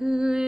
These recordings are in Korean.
คืน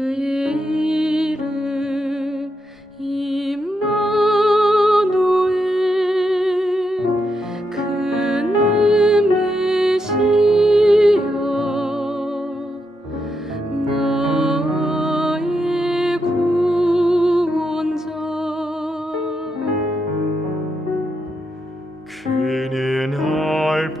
그는 알파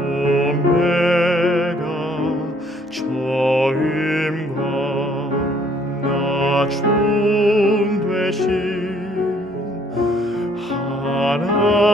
오메가 처음과 나중 되신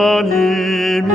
하나님이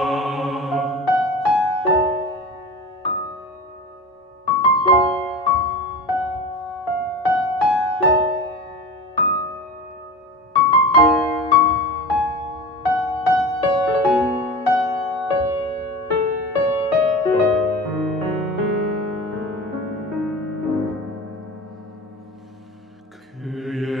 Yeah.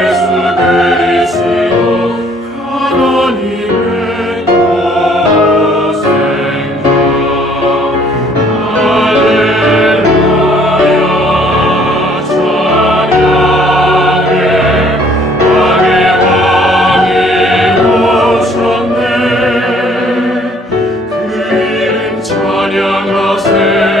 will sing.